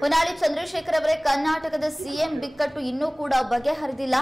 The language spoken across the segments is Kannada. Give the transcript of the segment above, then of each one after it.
ಹೊನ್ನಾಳಿ ಚಂದ್ರಶೇಖರ್ ಅವರೇ ಕರ್ನಾಟಕದ ಸಿಎಂ ಬಿಕ್ಕಟ್ಟು ಇನ್ನೂ ಕೂಡ ಬಗೆಹರಿದಿಲ್ಲ.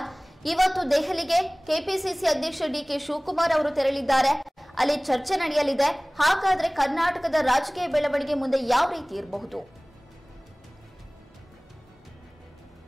ಇವತ್ತು ದೆಹಲಿಗೆ ಕೆಪಿಸಿಸಿ ಅಧ್ಯಕ್ಷ ಡಿಕೆ ಶಿವಕುಮಾರ್ ಅವರು ತೆರಳಿದ್ದಾರೆ. ಅಲ್ಲಿ ಚರ್ಚೆ ನಡೆಯಲಿದೆ. ಹಾಗಾದ್ರೆ ಕರ್ನಾಟಕದ ರಾಜಕೀಯ ಬೆಳವಣಿಗೆ ಮುಂದೆ ಯಾವ ರೀತಿ ಇರಬಹುದು?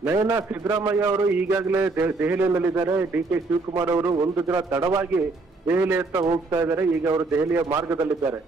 ನಯನ ಸಿದ್ದರಾಮಯ್ಯ ಅವರು ಈಗಾಗಲೇ ದೆಹಲಿಯಲ್ಲಿದ್ದಾರೆ. ಡಿ ಕೆ ಶಿವಕುಮಾರ್ ಅವರು ಒಂದು ದಿನ ತಡವಾಗಿ ದೆಹಲಿ ಹತ್ತ ಹೋಗ್ತಾ ಇದ್ದಾರೆ. ಈಗ ಅವರು ದೆಹಲಿಯ ಮಾರ್ಗದಲ್ಲಿದ್ದಾರೆ.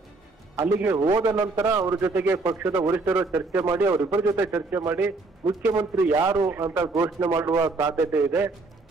ಅಲ್ಲಿಗೆ ಹೋದ ನಂತರ ಅವ್ರ ಜೊತೆಗೆ ಪಕ್ಷದ ವರಿಷ್ಠರು ಚರ್ಚೆ ಮಾಡಿ, ಅವರಿಬ್ಬರ ಜೊತೆ ಚರ್ಚೆ ಮಾಡಿ, ಮುಖ್ಯಮಂತ್ರಿ ಯಾರು ಅಂತ ಘೋಷಣೆ ಮಾಡುವ ಸಾಧ್ಯತೆ ಇದೆ.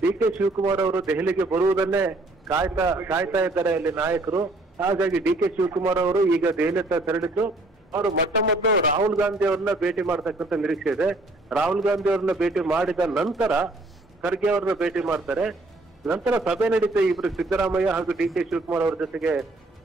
ಡಿ ಕೆ ಶಿವಕುಮಾರ್ ಅವರು ದೆಹಲಿಗೆ ಬರುವುದನ್ನೇ ಕಾಯ್ತಾ ಕಾಯ್ತಾ ಇದ್ದಾರೆ ಅಲ್ಲಿ ನಾಯಕರು. ಹಾಗಾಗಿ ಡಿ ಕೆ ಶಿವಕುಮಾರ್ ಅವರು ಈಗ ದೆಹಲಿ ತೆರಳಿದ್ದು, ಅವರು ಮೊಟ್ಟ ಮೊದಲು ರಾಹುಲ್ ಗಾಂಧಿ ಅವ್ರನ್ನ ಭೇಟಿ ಮಾಡತಕ್ಕಂತ ನಿರೀಕ್ಷೆ ಇದೆ. ರಾಹುಲ್ ಗಾಂಧಿ ಅವ್ರನ್ನ ಭೇಟಿ ಮಾಡಿದ ನಂತರ ಖರ್ಗೆ ಅವ್ರನ್ನ ಭೇಟಿ ಮಾಡ್ತಾರೆ. ನಂತರ ಸಭೆ ನಡೀತೆ ಇಬ್ರು ಸಿದ್ದರಾಮಯ್ಯ ಹಾಗೂ ಡಿ ಕೆ ಶಿವಕುಮಾರ್ ಅವ್ರ ಜೊತೆಗೆ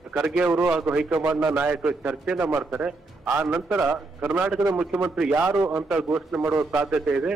ಖರ್ಗೆ ಅವರು ಹಾಗೂ ಹೈಕಮಾಂಡ್ ನಾಯಕರು ಚರ್ಚೆಯನ್ನ ಮಾಡ್ತಾರೆ. ಆ ನಂತರ ಕರ್ನಾಟಕದ ಮುಖ್ಯಮಂತ್ರಿ ಯಾರು ಅಂತ ಘೋಷಣೆ ಮಾಡುವ ಸಾಧ್ಯತೆ ಇದೆ.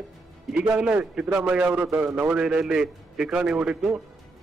ಈಗಾಗಲೇ ಸಿದ್ದರಾಮಯ್ಯ ಅವರು ನವದೆಹಲಿಯಲ್ಲಿ ಠಿಕಾಣಿ ಹೂಡಿದ್ದು.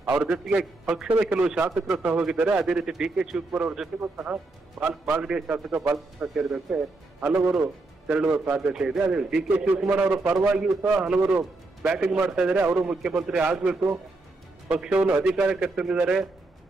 ಅವ್ರ ಜೊತೆಗೆ ಪಕ್ಷದ ಕೆಲವು ಶಾಸಕರು ಸಹ ಹೋಗಿದ್ದಾರೆ. ಅದೇ ರೀತಿ ಡಿ ಕೆ ಶಿವಕುಮಾರ್ ಅವರ ಜೊತೆಗೂ ಸಹ ಬಾಲ್ ಬಾಗಡಿಯ ಶಾಸಕ ಬಾಲಕೃಷ್ಣ ಸೇರಿದಂತೆ ಹಲವರು ತೆರಳುವ ಸಾಧ್ಯತೆ ಇದೆ. ಅದೇ ಡಿ ಕೆ ಶಿವಕುಮಾರ್ ಅವರ ಪರವಾಗಿಯೂ ಸಹ ಹಲವರು ಬ್ಯಾಟಿಂಗ್ ಮಾಡ್ತಾ ಇದ್ದಾರೆ. ಅವರು ಮುಖ್ಯಮಂತ್ರಿ ಆಗ್ಬೇಕು. ಪಕ್ಷವನ್ನು ಅಧಿಕಾರಕ್ಕೆ ತಂದಿದ್ದಾರೆ.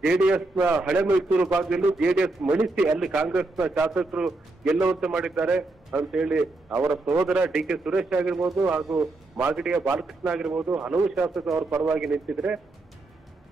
ಜೆಡಿಎಸ್ನ ಹಳೆ ಮೈಸೂರು ಭಾಗದಲ್ಲೂ ಜೆಡಿಎಸ್ ಮಣಿಸಿ ಅಲ್ಲಿ ಕಾಂಗ್ರೆಸ್ನ ಶಾಸಕರು ಗೆಲ್ಲುವಂತೆ ಮಾಡಿದ್ದಾರೆ ಅಂತ ಹೇಳಿ ಅವರ ಸಹೋದರ ಡಿ ಕೆ ಸುರೇಶ್ ಆಗಿರ್ಬೋದು ಹಾಗೂ ಮಾಗಡಿಯ ಬಾಲಕೃಷ್ಣ ಆಗಿರ್ಬೋದು ಹಲವು ಶಾಸಕರು ಅವರ ಪರವಾಗಿ ನಿಂತಿದ್ರೆ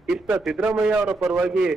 ಇಷ್ಟ ಸಿದ್ದರಾಮಯ್ಯ ಅವರ ಪರವಾಗಿ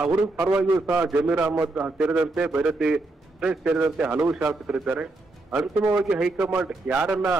ಅವರು ಪರವಾಗಿಯೂ ಸಹ ಜಮೀರ್ ಅಹಮದ್ ಸೇರಿದಂತೆ ಭೈರತಿ ಸುರೇಶ್ ಸೇರಿದಂತೆ ಹಲವು ಶಾಸಕರಿದ್ದಾರೆ. ಅಂತಿಮವಾಗಿ ಹೈಕಮಾಂಡ್ ಯಾರನ್ನ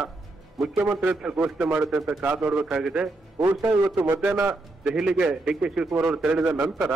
ಮುಖ್ಯಮಂತ್ರಿ ಅಂತ ಘೋಷಣೆ ಮಾಡುತ್ತೆ ಅಂತ ಕಾದು ನೋಡ್ಬೇಕಾಗಿದೆ. ಬಹುಶಃ ಇವತ್ತು ಮಧ್ಯಾಹ್ನ ದೆಹಲಿಗೆ ಡಿ ಕೆ ಶಿವಕುಮಾರ್ ಅವರು ತೆರಳಿದ ನಂತರ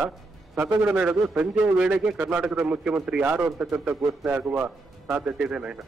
ಸಭೆಗಳು ನಡೆದು ಸಂಜೆಯ ವೇಳೆಗೆ ಕರ್ನಾಟಕದ ಮುಖ್ಯಮಂತ್ರಿ ಯಾರು ಅಂತಕ್ಕಂಥ ಘೋಷಣೆ ಆಗುವ ಸಾಧ್ಯತೆ ಇದೆ ನೈನಾ.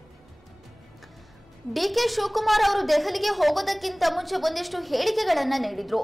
ಡಿಕೆ ಶಿವಕುಮಾರ್ ಅವರು ದೆಹಲಿಗೆ ಹೋಗೋದಕ್ಕಿಂತ ಮುಂಚೆ ಒಂದಿಷ್ಟು ಹೇಳಿಕೆಗಳನ್ನ ನೀಡಿದ್ರು.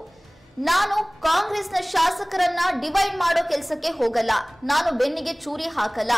ನಾನು ಕಾಂಗ್ರೆಸ್ನ ಶಾಸಕರನ್ನ ಡಿವೈಡ್ ಮಾಡೋ ಕೆಲಸಕ್ಕೆ ಹೋಗಲ್ಲ. ನಾನು ಬೆನ್ನಿಗೆ ಚೂರಿ ಹಾಕಲ್ಲ.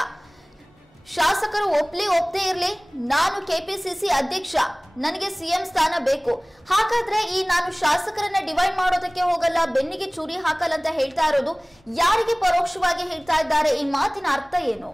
ಶಾಸಕರು ಒಪ್ಲಿ ಒಪ್ಪದೇ ಇರಲಿ, ನಾನು ಕೆಪಿಸಿಸಿ ಅಧ್ಯಕ್ಷ, ನನಗೆ ಸಿಎಂ ಸ್ಥಾನ ಬೇಕು. ಹಾಗಾದ್ರೆ ಈ ನಾನು ಶಾಸಕರನ್ನ ಡಿವೈಡ್ ಮಾಡೋದಕ್ಕೆ ಹೋಗಲ್ಲ, ಬೆನ್ನಿಗೆ ಚೂರಿ ಹಾಕಲ್ಲ ಅಂತ ಹೇಳ್ತಾ ಇರೋದು ಯಾರಿಗೆ ಪರೋಕ್ಷವಾಗಿ ಹೇಳ್ತಾ ಇದ್ದಾರೆ? ಈ ಮಾತಿನ ಅರ್ಥ ಏನು?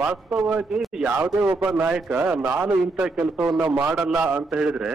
ವಾಸ್ತವವಾಗಿ ಯಾವುದೇ ಒಬ್ಬ ನಾಯಕ, ನಾನು ಇಂಥ ಕೆಲಸವನ್ನ ಮಾಡಲ್ಲ ಅಂತ ಹೇಳಿದ್ರೆ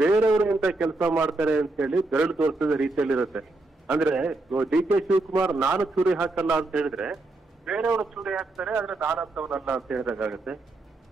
ಬೇರೆಯವರು ಇಂಥ ಕೆಲಸ ಮಾಡ್ತಾರೆ ಅಂತ ಹೇಳಿ ಬೆರಳು ತೋರಿಸಿದ ರೀತಿಯಲ್ಲಿರುತ್ತೆ. ಅಂದ್ರೆ ಡಿ ಕೆ ಶಿವಕುಮಾರ್, ನಾನು ಚೂರಿ ಹಾಕಲ್ಲ ಅಂತ ಹೇಳಿದ್ರೆ ಬೇರೆಯವರು ಚೂಡಿ ಹಾಕ್ತಾರೆ ಆದ್ರೆ ನಾನು ಅಂತ ಹೇಳಿದಾಗುತ್ತೆ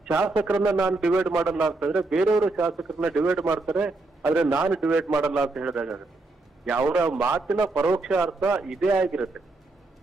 ಶಾಸಕರನ್ನ ನಾನು ಡಿವೈಡ್ ಮಾಡಲ್ಲ ಅಂತಂದ್ರೆ ಬೇರೆಯವರು ಶಾಸಕರನ್ನ ಡಿವೈಡ್ ಮಾಡ್ತಾರೆ, ಆದ್ರೆ ನಾನು ಡಿವೈಡ್ ಮಾಡಲ್ಲ ಅಂತ ಹೇಳಿದಾಗುತ್ತೆ ಅವರ ಮಾತಿನ ಪರೋಕ್ಷ ಅರ್ಥ ಇದೇ ಆಗಿರುತ್ತೆ.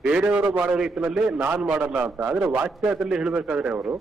ಬೇರೆಯವರು ಮಾಡೋ ರೀತಿಯಲ್ಲಿ ನಾನ್ ಮಾಡಲ್ಲ ಅಂತ. ಆದ್ರೆ ವಾಚ್ಯದಲ್ಲಿ ಹೇಳ್ಬೇಕಾದ್ರೆ ಅವರು,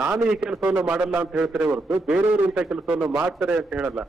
ನಾನು ಈ ಕೆಲಸವನ್ನು ಮಾಡಲ್ಲ ಅಂತ ಹೇಳ್ತಾರೆ ಹೊರತು ಬೇರೆಯವರು ಇಂಥ ಕೆಲಸವನ್ನ ಮಾಡ್ತಾರೆ ಅಂತ ಹೇಳಲ್ಲ.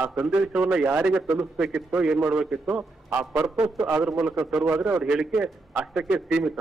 ಆ ಸಂದೇಶವನ್ನ ಯಾರಿಗೆ ತಲುಪಿಸ್ಬೇಕಿತ್ತೋ ಏನ್ ಮಾಡ್ಬೇಕಿತ್ತೋ, ಆ ಪರ್ಪಸ್ ಅದ್ರ ಮೂಲಕ ತರುವಾದ್ರೆ ಅವ್ರ ಹೇಳಿಕೆ ಅಷ್ಟಕ್ಕೆ ಸೀಮಿತ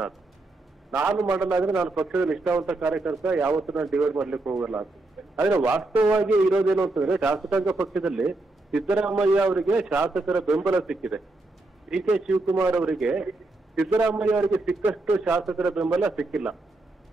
ನಾನು ಮಾಡಲಾದ್ರೆ ನಾನು ಪಕ್ಷದ ನಿಷ್ಠಾವಂತ ಕಾರ್ಯಕರ್ತ, ಯಾವತ್ತೂ ನಾನು ಡಿವೈಡ್ ಮಾಡ್ಲಿಕ್ಕೆ ಹೋಗಲ್ಲ ಅಂತ. ಆದ್ರೆ ವಾಸ್ತವವಾಗಿ ಇರೋದೇನು ಅಂತಂದ್ರೆ ಶಾಸಕಾಂಗ ಪಕ್ಷದಲ್ಲಿ ಸಿದ್ದರಾಮಯ್ಯ ಅವರಿಗೆ ಶಾಸಕರ ಬೆಂಬಲ ಸಿಕ್ಕಿದೆ. ಡಿ ಕೆ ಶಿವಕುಮಾರ್ ಅವರಿಗೆ ಸಿದ್ದರಾಮಯ್ಯ ಅವರಿಗೆ ಸಿಕ್ಕಷ್ಟು ಶಾಸಕರ ಬೆಂಬಲ ಸಿಕ್ಕಿಲ್ಲ.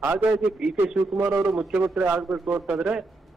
ಹಾಗಾಗಿ ಡಿ ಕೆ ಶಿವಕುಮಾರ್ ಅವರು ಮುಖ್ಯಮಂತ್ರಿ ಆಗ್ಬೇಕು ಅಂತಂದ್ರೆ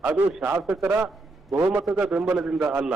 ಅದು ಶಾಸಕರ ಬಹುಮತದ ಬೆಂಬಲದಿಂದ ಅಲ್ಲ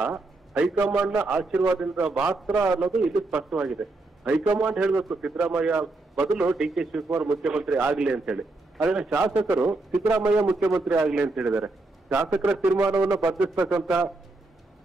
ಹೈಕಮಾಂಡ್ನ ಆಶೀರ್ವಾದದಿಂದ ಮಾತ್ರ ಅನ್ನೋದು ಇಲ್ಲಿ ಸ್ಪಷ್ಟವಾಗಿದೆ. ಹೈಕಮಾಂಡ್ ಹೇಳ್ಬೇಕು, ಸಿದ್ದರಾಮಯ್ಯ ಬದಲು ಡಿ ಕೆ ಶಿವಕುಮಾರ್ ಮುಖ್ಯಮಂತ್ರಿ ಆಗ್ಲಿ ಅಂತ ಹೇಳಿ. ಆದ್ರೆ ಶಾಸಕರು ಸಿದ್ದರಾಮಯ್ಯ ಮುಖ್ಯಮಂತ್ರಿ ಆಗ್ಲಿ ಅಂತ ಹೇಳಿದ್ದಾರೆ. ಶಾಸಕರ ತೀರ್ಮಾನವನ್ನು ಬದಲಿಸ್ತಕ್ಕಂತ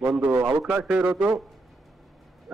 ಒಂದು ಅವಕಾಶ ಇರೋದು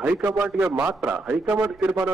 ಹೈಕಮಾಂಡ್ಗೆ ಮಾತ್ರ. ಹೈಕಮಾಂಡ್ ತೀರ್ಮಾನ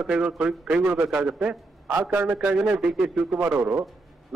ಕೈಗೊಳ್ಳಬೇಕಾಗತ್ತೆ ಆ ಕಾರಣಕ್ಕಾಗಿನೇ ಡಿ ಕೆ ಶಿವಕುಮಾರ್ ಅವರು,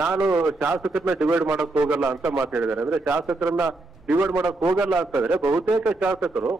ನಾನು ಶಾಸಕರನ್ನ ಡಿವೈಡ್ ಮಾಡಕ್ ಹೋಗಲ್ಲ ಅಂತ ಮಾತಾಡಿದ್ದಾರೆ. ಅಂದ್ರೆ ಶಾಸಕರನ್ನ ಡಿವೈಡ್ ಮಾಡಕ್ ಹೋಗಲ್ಲ ಅಂತಂದ್ರೆ ಬಹುತೇಕ ಶಾಸಕರು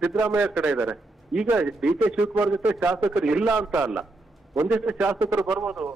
ಸಿದ್ದರಾಮಯ್ಯ ಕಡೆ ಇದ್ದಾರೆ. ಈಗ ಡಿ ಕೆ ಶಿವಕುಮಾರ್ ಜೊತೆ ಶಾಸಕರು ಇಲ್ಲ ಅಂತ ಅಲ್ಲ. ಒಂದಿಷ್ಟು ಶಾಸಕರು ಬರ್ಬೋದು.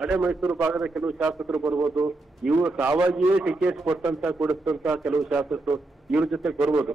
ಹಳೆ ಮೈಸೂರು ಭಾಗದ ಕೆಲವು ಶಾಸಕರು ಬರ್ಬೋದು. ಇವರು ತಾವಾಗಿಯೇ ಟಿಕೆಟ್ ಕೊಟ್ಟಂತ ಕೊಡಿಸ್ತಂತ ಕೆಲವು ಶಾಸಕರು ಇವ್ರ ಜೊತೆ ಬರ್ಬೋದು.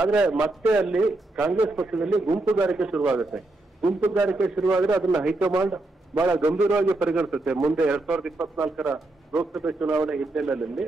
ಆದ್ರೆ ಮತ್ತೆ ಅಲ್ಲಿ ಕಾಂಗ್ರೆಸ್ ಪಕ್ಷದಲ್ಲಿ ಗುಂಪುಗಾರಿಕೆ ಶುರುವಾಗುತ್ತೆ. ಗುಂಪುಗಾರಿಕೆ ಶುರುವಾದ್ರೆ ಅದನ್ನ ಹೈಕಮಾಂಡ್ ಬಹಳ ಗಂಭೀರವಾಗಿ ಪರಿಗಣಿಸುತ್ತೆ. ಮುಂದೆ ಎರಡ್ ಸಾವಿರದ ಇಪ್ಪತ್ನಾಲ್ಕರ ಲೋಕಸಭೆ ಚುನಾವಣೆ ಹಿನ್ನೆಲೆಯಲ್ಲಿ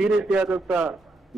ಈ ರೀತಿಯಾದಂತ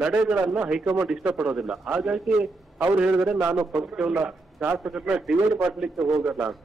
ನಡೆಗಳನ್ನ ಹೈಕಮಾಂಡ್ ಇಷ್ಟಪಡೋದಿಲ್ಲ. ಹಾಗಾಗಿ ಅವ್ರು ಹೇಳಿದ್ರೆ ನಾನು ಪಕ್ಷವನ್ನ ಶಾಸಕರನ್ನ ಡಿವೈಡ್ ಮಾಡ್ಲಿಕ್ಕೆ ಹೋಗಲ್ಲ ಅಂತ.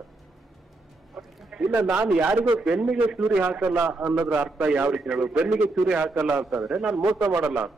ಇಲ್ಲ, ನಾನು ಯಾರಿಗೂ ಬೆನ್ನಿಗೆ ಚೂರಿ ಹಾಕಲ್ಲ ಅನ್ನೋದ್ರ ಅರ್ಥ ಯಾವ ರೀತಿ ಹೇಳೋದು ಬೆನ್ನಿಗೆ ಚೂರಿ ಹಾಕಲ್ಲ ಅಂತಂದ್ರೆ ನಾನು ಮೋಸ ಮಾಡಲ್ಲ ಅಂತ.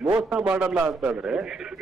ಮೋಸ ಮಾಡಲ್ಲ ಅಂತಂದ್ರೆ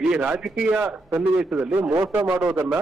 ಈ ರಾಜಕೀಯ ಸನ್ನಿವೇಶದಲ್ಲಿ ಮೋಸ ಮಾಡೋದನ್ನ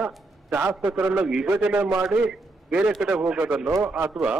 ಶಾಸಕರನ್ನ ವಿಭಜನೆ ಮಾಡಿ ಬೇರೆ ಕಡೆ ಹೋಗೋದನ್ನೋ ಅಥವಾ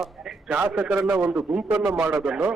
ಶಾಸಕರನ್ನ ಒಂದು ಗುಂಪನ್ನ ಮಾಡೋದನ್ನೋ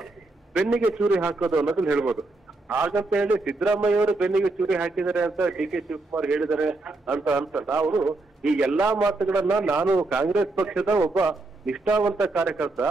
ಬೆನ್ನಿಗೆ ಚೂರಿ ಹಾಕೋದು ಅನ್ನೋದನ್ನ ಹೇಳ್ಬೋದು. ಹಾಗಂತ ಹೇಳಿ ಸಿದ್ದರಾಮಯ್ಯ ಅವರು ಬೆನ್ನಿಗೆ ಚೂರಿ ಹಾಕಿದ್ದಾರೆ ಅಂತ ಡಿ ಕೆ ಶಿವಕುಮಾರ್ ಹೇಳಿದ್ದಾರೆ ಅಂತ ಅಂತ ಅವರು ಈ ಎಲ್ಲಾ ಮಾತುಗಳನ್ನ ನಾನು ಕಾಂಗ್ರೆಸ್ ಪಕ್ಷದ ಒಬ್ಬ ನಿಷ್ಠಾವಂತ ಕಾರ್ಯಕರ್ತ.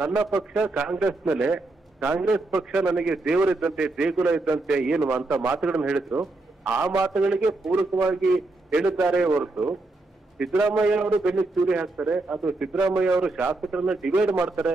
ನನ್ನ ಪಕ್ಷ ಕಾಂಗ್ರೆಸ್ ಮೇಲೆ, ಕಾಂಗ್ರೆಸ್ ಪಕ್ಷ ನನಗೆ ದೇವರಿದ್ದಂತೆ ದೇಗುಲ ಇದ್ದಂತೆ ಏನು ಅಂತ ಮಾತುಗಳನ್ನು ಹೇಳಿದ್ರು. ಆ ಮಾತುಗಳಿಗೆ ಪೂರಕವಾಗಿ ಹೇಳಿದ್ದಾರೆ ಹೊರತು ಸಿದ್ದರಾಮಯ್ಯ ಅವರು ಬೆನ್ನಿಗೆ ಚೂರಿ ಹಾಕ್ತಾರೆ ಅಥವಾ ಸಿದ್ದರಾಮಯ್ಯ ಅವರು ಶಾಸಕರನ್ನ ಡಿವೈಡ್ ಮಾಡ್ತಾರೆ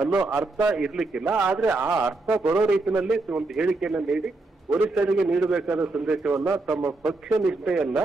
ಅನ್ನೋ ಅರ್ಥ ಇರ್ಲಿಕ್ಕಿಲ್ಲ, ಆದ್ರೆ ಆ ಅರ್ಥ ಬರೋ ರೀತಿಯಲ್ಲಿ ಒಂದು ಹೇಳಿಕೆಯನ್ನ ನೀಡಿ, ವರಿಷ್ಠರಿಗೆ ನೀಡಬೇಕಾದ ಸಂದೇಶವನ್ನ ತಮ್ಮ ಪಕ್ಷ ನಿಷ್ಠೆಯನ್ನ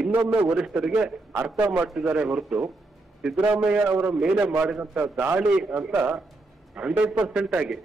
ಇನ್ನೊಮ್ಮೆ ವರಿಷ್ಠರಿಗೆ ಅರ್ಥ ಮಾಡ್ತಿದ್ದಾರೆ ಹೊರತು ಸಿದ್ದರಾಮಯ್ಯ ಅವರ ಮೇಲೆ ಮಾಡಿದಂತ ದಾಳಿ ಅಂತ ಹಂಡ್ರೆಡ್ ಪರ್ಸೆಂಟ್ ಆಗಿ,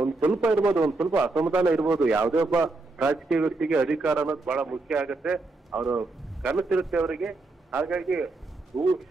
ಒಂದ್ ಸ್ವಲ್ಪ ಇರ್ಬೋದು, ಒಂದ್ ಸ್ವಲ್ಪ ಅಸಮಾಧಾನ ಇರ್ಬೋದು, ಯಾವುದೇ ಒಬ್ಬ ರಾಜಕೀಯ ವ್ಯಕ್ತಿಗೆ ಅಧಿಕಾರ ಅನ್ನೋದು ಬಹಳ ಮುಖ್ಯ ಆಗತ್ತೆ. ಅವರು ಕನಸಿರುತ್ತೆ ಅವರಿಗೆ. ಹಾಗಾಗಿ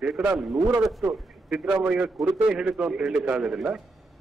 ಶೇಕಡ ನೂರರಷ್ಟು ಸಿದ್ದರಾಮಯ್ಯ ಕುರಿತೇ ಹೇಳಿದ್ದು ಅಂತ ಹೇಳಲಿಕ್ಕೆ ಆಗೋದಿಲ್ಲ.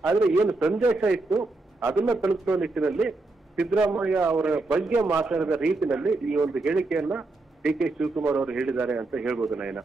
ಆದ್ರೆ ಏನು ಸಂದೇಶ ಇತ್ತು, ಅದನ್ನ ತಲುಪಿಸುವ ನಿಟ್ಟಿನಲ್ಲಿ ಸಿದ್ದರಾಮಯ್ಯ ಅವರ ಬಗ್ಗೆ ಮಾತಾಡಿದ ರೀತಿಯಲ್ಲಿ ಈ ಒಂದು ಹೇಳಿಕೆಯನ್ನ ಡಿ ಕೆ ಶಿವಕುಮಾರ್ ಅವರು ಹೇಳಿದ್ದಾರೆ ಅಂತ ಹೇಳ್ಬೋದು ನಯನ.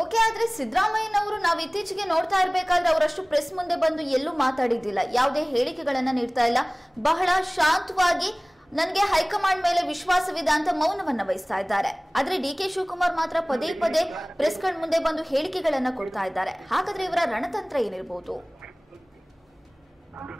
ಓಕೆ, ಆದ್ರೆ ಸಿದ್ದರಾಮಯ್ಯನವರು ನಾವು ಇತ್ತೀಚೆಗೆ ನೋಡ್ತಾ ಇರ್ಬೇಕಾದ್ರೆ ಅವರಷ್ಟು ಪ್ರೆಸ್ ಮುಂದೆ ಬಂದು ಎಲ್ಲೂ ಮಾತಾಡಿದ್ದಿಲ್ಲ. ಯಾವುದೇ ಹೇಳಿಕೆಗಳನ್ನ ನೀಡ್ತಾ ಇಲ್ಲ. ಬಹಳ ಶಾಂತವಾಗಿ ನನಗೆ ಹೈಕಮಾಂಡ್ ಮೇಲೆ ವಿಶ್ವಾಸವಿದೆ ಅಂತ ಮೌನವನ್ನ ವಹಿಸ್ತಾ ಇದ್ದಾರೆ. ಆದ್ರೆ ಡಿ ಕೆ ಶಿವಕುಮಾರ್ ಮಾತ್ರ ಪದೇ ಪದೇ ಪ್ರೆಸ್ ಕಾರ್ಡ್ ಮುಂದೆ ಬಂದು ಹೇಳಿಕೆಗಳನ್ನ ಕೊಡ್ತಾ ಇದ್ದಾರೆ. ಹಾಗಾದ್ರೆ ಇವರ ರಣತಂತ್ರ ಏನಿರಬಹುದು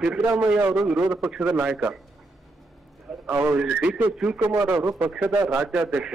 ಸಿದ್ದರಾಮಯ್ಯ ಅವರು ವಿರೋಧ ಪಕ್ಷದ ನಾಯಕ. ಡಿ ಕೆ ಶಿವಕುಮಾರ್ ಅವರು ಪಕ್ಷದ ರಾಜ್ಯಾಧ್ಯಕ್ಷ.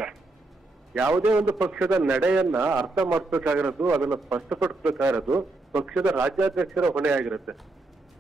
ಯಾವುದೇ ಒಂದು ಪಕ್ಷದ ನಡೆಯನ್ನ ಅರ್ಥ ಮಾಡ್ಬೇಕಾಗಿರೋದು, ಅದನ್ನ ಸ್ಪಷ್ಟಪಡಿಸ್ಬೇಕಾಗಿರೋದು ಪಕ್ಷದ ರಾಜ್ಯಾಧ್ಯಕ್ಷರ ಹೊಣೆ ಆಗಿರುತ್ತೆ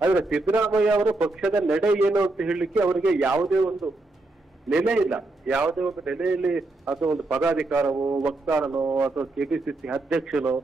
ಆದ್ರೆ ಸಿದ್ದರಾಮಯ್ಯ ಅವರು ಪಕ್ಷದ ನಡೆ ಏನು ಅಂತ ಹೇಳಲಿಕ್ಕೆ ಅವರಿಗೆ ಯಾವುದೇ ಒಂದು ನೆಲೆ ಇಲ್ಲ. ಯಾವುದೇ ಒಂದು ನೆಲೆಯಲ್ಲಿ ಅಥವಾ ಒಂದು ಪದಾಧಿಕಾರವೋ, ವಕ್ತಾರನೋ, ಅಥವಾ ಕೆಪಿಸಿಸಿ ಅಧ್ಯಕ್ಷನೋ,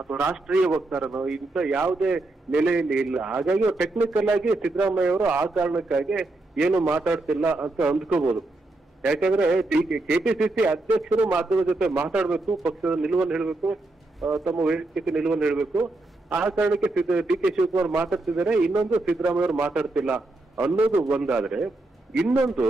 ಅಥವಾ ರಾಷ್ಟ್ರೀಯ ವಕ್ತಾರನೋ, ಇಂಥ ಯಾವುದೇ ನೆಲೆಯಲ್ಲಿ ಇಲ್ಲ. ಹಾಗಾಗಿ ಟೆಕ್ನಿಕಲ್ ಆಗಿ ಸಿದ್ದರಾಮಯ್ಯ ಅವರು ಆ ಕಾರಣಕ್ಕಾಗಿ ಏನು ಮಾತಾಡ್ತಿಲ್ಲ ಅಂತ ಅಂದ್ಕೋಬಹುದು ಯಾಕಂದ್ರೆ ಕೆಪಿಸಿಸಿ ಅಧ್ಯಕ್ಷರು ಮಾಧ್ಯಮದ ಜೊತೆ ಮಾತಾಡ್ಬೇಕು, ಪಕ್ಷದ ನಿಲುವನ್ನು ಹೇಳ್ಬೇಕು ತಮ್ಮ ವೈಯಕ್ತಿಕ ನಿಲುವನ್ನು ಹೇಳ್ಬೇಕು. ಆ ಕಾರಣಕ್ಕೆ ಡಿ ಕೆ ಶಿವಕುಮಾರ್ ಮಾತಾಡ್ತಿದ್ದಾರೆ, ಇನ್ನೊಂದು ಸಿದ್ದರಾಮಯ್ಯ ಅವರು ಮಾತಾಡ್ತಿಲ್ಲ ಅನ್ನೋದು ಒಂದಾದ್ರೆ, ಇನ್ನೊಂದು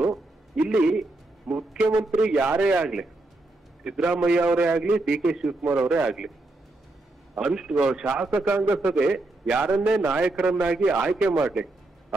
ಇಲ್ಲಿ ಮುಖ್ಯಮಂತ್ರಿ ಯಾರೇ ಆಗ್ಲಿ, ಸಿದ್ದರಾಮಯ್ಯ ಅವರೇ ಆಗ್ಲಿ, ಡಿ ಕೆ ಶಿವಕುಮಾರ್ ಅವರೇ ಆಗ್ಲಿ ಅನುಷ್ ಶಾಸಕಾಂಗ ಸಭೆ ಯಾರನ್ನೇ ನಾಯಕರನ್ನಾಗಿ ಆಯ್ಕೆ ಮಾಡ್ಲಿ,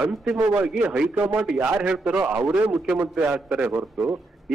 ಅಂತಿಮವಾಗಿ ಹೈಕಮಾಂಡ್ ಯಾರು ಹೇಳ್ತಾರೋ ಅವರೇ ಮುಖ್ಯಮಂತ್ರಿ ಆಗ್ತಾರೆ ಹೊರತು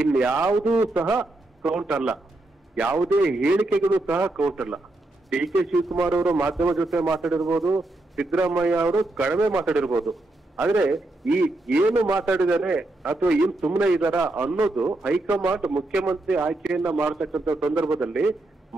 ಇನ್ಯಾವುದೂ ಸಹ ಕೌಂಟ್ ಅಲ್ಲ. ಯಾವುದೇ ಹೇಳಿಕೆಗಳು ಸಹ ಕೌಂಟ್ ಅಲ್ಲ. ಡಿ ಕೆ ಶಿವಕುಮಾರ್ ಅವರು ಮಾಧ್ಯಮ ಜೊತೆ ಮಾತಾಡಿರ್ಬೋದು, ಸಿದ್ದರಾಮಯ್ಯ ಅವರು ಕಡಿಮೆ ಮಾತಾಡಿರ್ಬೋದು. ಆದ್ರೆ ಈ ಏನು ಮಾತಾಡಿದರೆ ಅಥವಾ ಏನ್ ಸುಮ್ಮನೆ ಇದಾರ ಅನ್ನೋದು ಹೈಕಮಾಂಡ್ ಮುಖ್ಯಮಂತ್ರಿ ಆಯ್ಕೆಯನ್ನ ಮಾಡತಕ್ಕಂತ ಸಂದರ್ಭದಲ್ಲಿ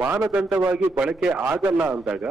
ಮಾನದಂಡವಾಗಿ ಬಳಕೆ ಆಗಲ್ಲ ಅಂದಾಗ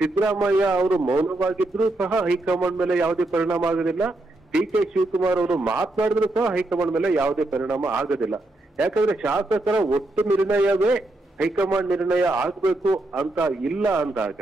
ಸಿದ್ದರಾಮಯ್ಯ ಅವರು ಮೌನವಾಗಿದ್ರು ಸಹ ಹೈಕಮಾಂಡ್ ಮೇಲೆ ಯಾವುದೇ ಪರಿಣಾಮ ಆಗೋದಿಲ್ಲ. ಡಿ ಕೆ ಶಿವಕುಮಾರ್ ಅವರು ಮಾತನಾಡಿದ್ರು ಸಹ ಹೈಕಮಾಂಡ್ ಮೇಲೆ ಯಾವುದೇ ಪರಿಣಾಮ ಆಗೋದಿಲ್ಲ. ಯಾಕಂದ್ರೆ ಶಾಸಕರ ಒಟ್ಟು ನಿರ್ಣಯವೇ ಹೈಕಮಾಂಡ್ ನಿರ್ಣಯ ಆಗ್ಬೇಕು ಅಂತ ಇಲ್ಲ ಅಂದಾಗ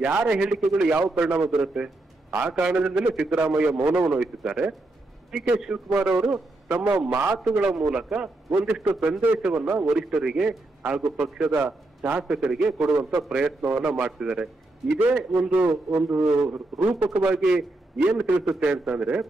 ಯಾರ ಹೇಳಿಕೆಗಳು ಯಾವ ಪರಿಣಾಮ ಬೀರುತ್ತೆ? ಆ ಕಾರಣದಿಂದಲೇ ಸಿದ್ದರಾಮಯ್ಯ ಮೌನವನ್ನು ವಹಿಸಿದ್ದಾರೆ. ಡಿ ಕೆ ಶಿವಕುಮಾರ್ ಅವರು ತಮ್ಮ ಮಾತುಗಳ ಮೂಲಕ ಒಂದಿಷ್ಟು ಸಂದೇಶವನ್ನ ವರಿಷ್ಠರಿಗೆ ಹಾಗೂ ಪಕ್ಷದ ಶಾಸಕರಿಗೆ ಕೊಡುವಂತ ಪ್ರಯತ್ನವನ್ನ ಮಾಡ್ತಿದ್ದಾರೆ. ಇದೇ ಒಂದು ಒಂದು ರೂಪಕವಾಗಿ ಏನು ತಿಳಿಸುತ್ತೆ ಅಂತಂದ್ರೆ,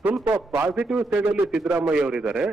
ಸ್ವಲ್ಪ ಪಾಸಿಟಿವ್ ಸೈಡ್ ಅಲ್ಲಿ ಸಿದ್ದರಾಮಯ್ಯ ಅವರಿದ್ದಾರೆ.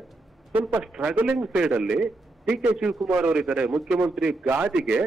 ಸ್ವಲ್ಪ ಸ್ಟ್ರಗಲಿಂಗ್ ಸೈಡ್ ಅಲ್ಲಿ ಡಿ ಕೆ ಶಿವಕುಮಾರ್ ಅವರಿದ್ದಾರೆ. ಮುಖ್ಯಮಂತ್ರಿ ಗಾದಿಗೆ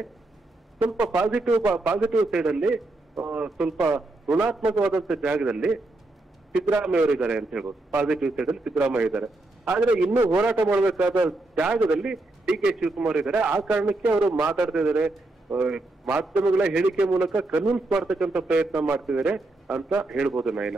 ಸ್ವಲ್ಪ ಪಾಸಿಟಿವ್ ಪಾಸಿಟಿವ್ ಸೈಡ್ ಅಲ್ಲಿ ಸ್ವಲ್ಪ ಋಣಾತ್ಮಕವಾದಂತ ಜಾಗದಲ್ಲಿ ಸಿದ್ದರಾಮಯ್ಯ ಅವರು ಇದ್ದಾರೆ ಅಂತ ಹೇಳ್ಬೋದು. ಪಾಸಿಟಿವ್ ಸೈಡ್ ಅಲ್ಲಿ ಸಿದ್ದರಾಮಯ್ಯ ಇದ್ದಾರೆ. ಆದ್ರೆ ಇನ್ನೂ ಹೋರಾಟ ಮಾಡಬೇಕಾದ ಜಾಗದಲ್ಲಿ ಡಿ ಕೆ ಶಿವಕುಮಾರ್ ಇದ್ದಾರೆ. ಆ ಕಾರಣಕ್ಕೆ ಅವರು ಮಾತಾಡ್ತಾ ಇದ್ದಾರೆ. ಮಾಧ್ಯಮಗಳ ಹೇಳಿಕೆ ಮೂಲಕ ಕನ್ವಿನ್ಸ್ ಮಾಡ್ತಕ್ಕಂಥ ಪ್ರಯತ್ನ ಮಾಡ್ತಿದ್ದಾರೆ ಅಂತ ಹೇಳ್ಬೋದು ನೈಲ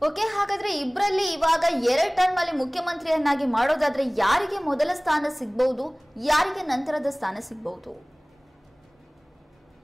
ಓಕೆ, ಹಾಗಾದ್ರೆ ಇಬ್ಬರಲ್ಲಿ ಇವಾಗ ಎರಡ್ ಟರ್ಮ್ ಅಲ್ಲಿ ಮುಖ್ಯಮಂತ್ರಿಯನ್ನಾಗಿ ಮಾಡೋದಾದ್ರೆ ಯಾರಿಗೆ ಮೊದಲ ಸ್ಥಾನ ಸಿಗ್ಬಹುದು ಯಾರಿಗೆ ನಂತರದ ಸ್ಥಾನ ಸಿಗ್ಬಹುದು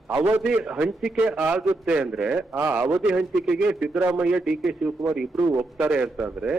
ಅವಧಿ ಹಂಚಿಕೆ ಆಗುತ್ತೆ ಅಂದ್ರೆ ಆ ಅವಧಿ ಹಂಚಿಕೆಗೆ ಸಿದ್ದರಾಮಯ್ಯ, ಡಿ ಕೆ ಶಿವಕುಮಾರ್ ಇಬ್ರು ಒಪ್ತಾರೆ ಅಂತ ಅಂದ್ರೆ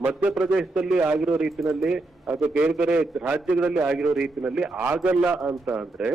ಮಧ್ಯಪ್ರದೇಶದಲ್ಲಿ ಆಗಿರೋ ರೀತಿನಲ್ಲಿ ಅದು ಬೇರೆ ಬೇರೆ ರಾಜ್ಯಗಳಲ್ಲಿ ಆಗಿರೋ ರೀತಿನಲ್ಲಿ ಆಗಲ್ಲ ಅಂತ ಅಂದ್ರೆ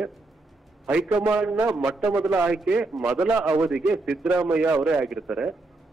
ಹೈಕಮಾಂಡ್ನ ಮೊಟ್ಟ ಮೊದಲ ಆಯ್ಕೆ ಮೊದಲ ಅವಧಿಗೆ ಸಿದ್ದರಾಮಯ್ಯ ಅವರೇ ಆಗಿರ್ತಾರೆ.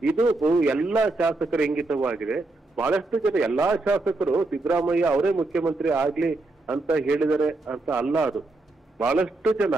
ಇದು ಎಲ್ಲ ಶಾಸಕರ ಇಂಗಿತವಾಗಿದೆ. ಬಹಳಷ್ಟು ಜನ ಎಲ್ಲಾ ಶಾಸಕರು ಸಿದ್ದರಾಮಯ್ಯ ಅವರೇ ಮುಖ್ಯಮಂತ್ರಿ ಆಗ್ಲಿ ಅಂತ ಹೇಳಿದರೆ ಅಂತ ಅಲ್ಲ ಅದು. ಬಹಳಷ್ಟು ಜನ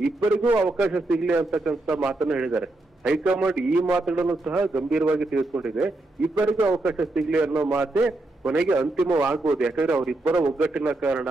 ಇಬ್ಬರಿಗೂ ಅವಕಾಶ ಸಿಗ್ಲಿ ಅಂತಕ್ಕಂಥ ಮಾತನ್ನ ಹೇಳಿದ್ದಾರೆ. ಹೈಕಮಾಂಡ್ ಈ ಮಾತುಗಳನ್ನು ಸಹ ಗಂಭೀರವಾಗಿ ತಿಳಿದುಕೊಂಡಿದೆ. ಇಬ್ಬರಿಗೂ ಅವಕಾಶ ಸಿಗ್ಲಿ ಅನ್ನೋ ಮಾತೆ ಕೊನೆಗೆ ಅಂತಿಮವಾಗಬಹುದು ಯಾಕಂದ್ರೆ ಅವರಿಬ್ಬರ ಒಗ್ಗಟ್ಟಿನ ಕಾರಣ,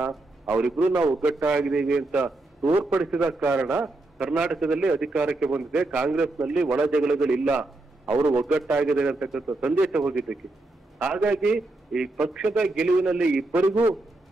ಅವರಿಬ್ರು ನಾವು ಒಗ್ಗಟ್ಟಾಗಿದ್ದೀವಿ ಅಂತ ತೋರ್ಪಡಿಸಿದ ಕಾರಣ ಕರ್ನಾಟಕದಲ್ಲಿ ಅಧಿಕಾರಕ್ಕೆ ಬಂದಿದೆ. ಕಾಂಗ್ರೆಸ್ನಲ್ಲಿ ಒಳ ಜಗಳಗಳಿಲ್ಲ. ಅವರು ಒಗ್ಗಟ್ಟಾಗಿದೆ ಅಂತಕ್ಕಂಥ ಸಂದೇಶ ಹೋಗಿದ್ದಕ್ಕೆ. ಹಾಗಾಗಿ ಈ ಪಕ್ಷದ ಗೆಲುವಿನಲ್ಲಿ ಇಬ್ಬರಿಗೂ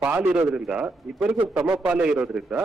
ಪಾಲಿರೋದ್ರಿಂದ, ಇಬ್ಬರಿಗೂ ಸಮಪಾಲೆ ಇರೋದ್ರಿಂದ,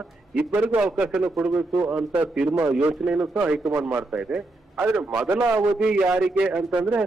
ಇಬ್ಬರಿಗೂ ಅವಕಾಶನ ಕೊಡಬೇಕು ಅಂತ ತೀರ್ಮಾನ ಯೋಚನೆಯನ್ನು ಸಹ ಹೈಕಮಾಂಡ್ ಮಾಡ್ತಾ ಇದೆ. ಆದ್ರೆ ಮೊದಲ ಅವಧಿ ಯಾರಿಗೆ ಅಂತಂದ್ರೆ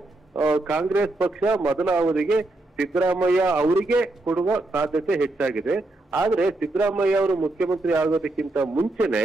ಕಾಂಗ್ರೆಸ್ ಪಕ್ಷ ಮೊದಲ ಅವಧಿಗೆ ಸಿದ್ದರಾಮಯ್ಯ ಅವರಿಗೆ ಕೊಡುವ ಸಾಧ್ಯತೆ ಹೆಚ್ಚಾಗಿದೆ. ಆದ್ರೆ ಸಿದ್ದರಾಮಯ್ಯ ಅವರು ಮುಖ್ಯಮಂತ್ರಿ ಆಗೋದಕ್ಕಿಂತ ಮುಂಚೆನೆ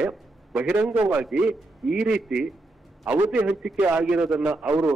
ಬಹಿರಂಗವಾಗಿ ಈ ರೀತಿ ಅವಧಿ ಹಂಚಿಕೆ ಆಗಿರೋದನ್ನ ಅವರು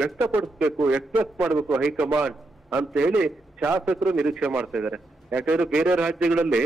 ವ್ಯಕ್ತಪಡಿಸ್ಬೇಕು ಎಕ್ಸ್ಪ್ರೆಸ್ ಮಾಡಬೇಕು ಹೈಕಮಾಂಡ್ ಅಂತ ಹೇಳಿ ಶಾಸಕರು ನಿರೀಕ್ಷೆ ಮಾಡ್ತಾ ಇದ್ದಾರೆ. ಯಾಕಂದ್ರೆ ಬೇರೆ ರಾಜ್ಯಗಳಲ್ಲಿ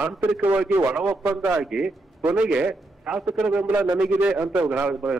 ಆಂತರಿಕವಾಗಿ ಒಣ ಒಪ್ಪಂದ ಆಗಿ ಕೊನೆಗೆ ಶಾಸಕರ ಬೆಂಬಲ ನನಗಿದೆ ಅಂತ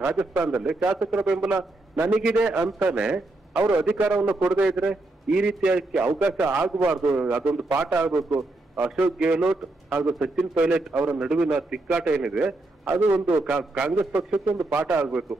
ರಾಜಸ್ಥಾನದಲ್ಲಿ ಶಾಸಕರ ಬೆಂಬಲ ನನಗಿದೆ ಅಂತಾನೆ ಅವರು ಅಧಿಕಾರವನ್ನು ಕೊಡದೇ ಇದ್ರೆ ಈ ರೀತಿಯಾಗಿ ಅವಕಾಶ ಆಗಬಾರ್ದು, ಅದೊಂದು ಪಾಠ ಆಗ್ಬೇಕು ಅಶೋಕ್ ಗೆಹ್ಲೋಟ್ ಹಾಗೂ ಸಚಿನ್ ಪೈಲಟ್ ಅವರ ನಡುವಿನ ತಿಕ್ಕಾಟ ಏನಿದೆ, ಅದು ಒಂದು ಕಾಂಗ್ರೆಸ್ ಪಕ್ಷಕ್ಕೆ ಒಂದು ಪಾಠ ಆಗ್ಬೇಕು.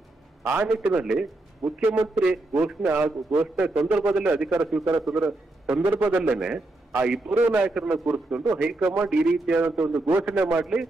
ಆ ನಿಟ್ಟಿನಲ್ಲಿ ಮುಖ್ಯಮಂತ್ರಿ ಘೋಷಣೆ ಘೋಷಣೆ ಸಂದರ್ಭದಲ್ಲಿ ಅಧಿಕಾರ ಸ್ವೀಕಾರ ಸಂದರ್ಭ, ಸಂದರ್ಭದಲ್ಲೇನೆ ಆ ಇಬ್ಬರೂ ನಾಯಕರನ್ನ ಕೂರಿಸ್ಕೊಂಡು ಹೈಕಮಾಂಡ್ ಈ ರೀತಿಯಾದಂತ ಒಂದು ಘೋಷಣೆ ಮಾಡ್ಲಿ,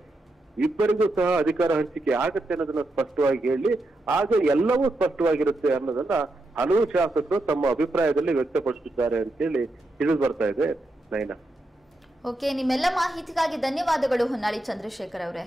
ಇಬ್ಬರಿಗೂ ಸಹ ಅಧಿಕಾರ ಹಂಚಿಕೆ ಆಗತ್ತೆ ಅನ್ನೋದನ್ನ ಸ್ಪಷ್ಟವಾಗಿ ಹೇಳಿ, ಆಗ ಎಲ್ಲವೂ ಸ್ಪಷ್ಟವಾಗಿರುತ್ತೆ ಅನ್ನೋದನ್ನ ಹಲವು ಶಾಸಕರು ತಮ್ಮ ಅಭಿಪ್ರಾಯದಲ್ಲಿ ವ್ಯಕ್ತಪಡಿಸಿದ್ದಾರೆ ಅಂತೇಳಿ ತಿಳಿದು ಬರ್ತಾ ಇದೆ ನೈನಾ. ಓಕೆ ನಿಮ್ಮೆಲ್ಲ ಮಾಹಿತಿಗಾಗಿ ಧನ್ಯವಾದಗಳು ಹೊನ್ನಾಳಿ ಚಂದ್ರಶೇಖರ್ ಅವರೇ.